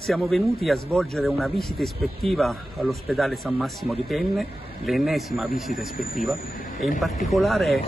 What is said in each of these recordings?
Siamo venuti a svolgere una visita ispettiva all'ospedale San Massimo di Penne, l'ennesima visita ispettiva, e in particolare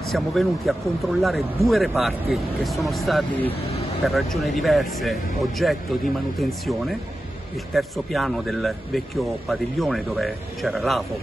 siamo venuti a controllare due reparti che sono stati per ragioni diverse oggetto di manutenzione, il terzo piano del vecchio padiglione dove c'era l'AFO,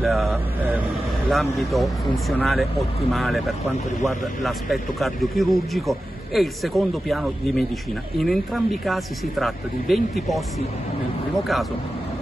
ehm, l'ambito funzionale ottimale per quanto riguarda l'aspetto cardiochirurgico e il secondo piano di medicina. In entrambi i casi si tratta di 20 posti nel primo caso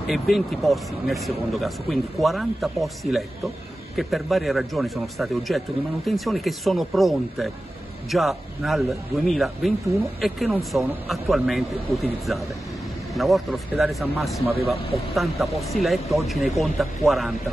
e 20 posti nel secondo caso, quindi 40 posti letto che per varie ragioni sono state oggetto di manutenzione, che sono pronte già nel 2021 e che non sono attualmente utilizzate. Una volta l'ospedale San Massimo aveva 80 posti letto, oggi ne conta 40.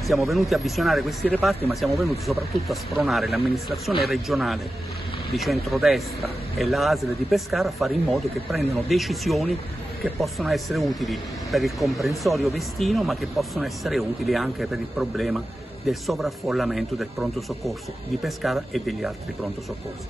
Siamo venuti a visionare questi reparti, ma siamo venuti soprattutto a spronare l'amministrazione regionale di centrodestra e la ASL di Pescara a fare in modo che prendano decisioni che possono essere utili per il comprensorio vestino ma che possono essere utili anche per il problema del sovraffollamento del pronto soccorso di Pescara e degli altri pronto soccorsi.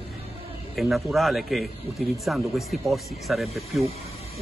È naturale che utilizzando questi posti sarebbe più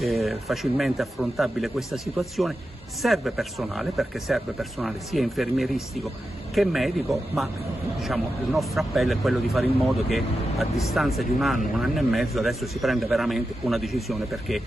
eh, facilmente affrontabile questa situazione, serve personale perché serve personale sia infermieristico che medico, ma diciamo, il nostro appello è quello di fare in modo che a distanza di un anno, un anno e mezzo adesso si prenda veramente una decisione perché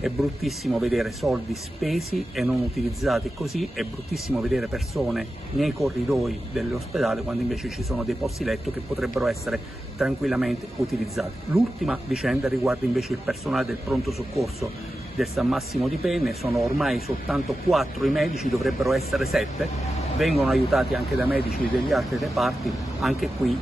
è bruttissimo vedere soldi spesi e non utilizzati così, è bruttissimo vedere persone nei corridoi dell'ospedale quando invece ci sono dei posti letto che potrebbero essere tranquillamente utilizzati. L'ultima vicenda riguarda invece il personale del pronto soccorso del San Massimo di Penne, sono ormai soltanto quattro i medici, dovrebbero essere sette, vengono aiutati anche da medici degli altri reparti, anche qui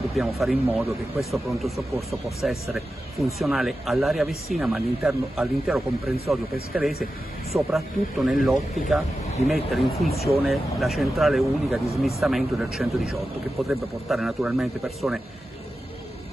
dobbiamo fare in modo che questo pronto soccorso possa essere funzionale all'area Vessina ma all'intero comprensorio pescarese, soprattutto nell'ottica di mettere in funzione la centrale unica di smistamento del 118 che potrebbe portare naturalmente persone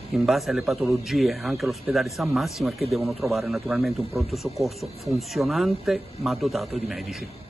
in base alle patologie anche all'ospedale San Massimo e che devono trovare naturalmente un pronto soccorso funzionante ma dotato di medici.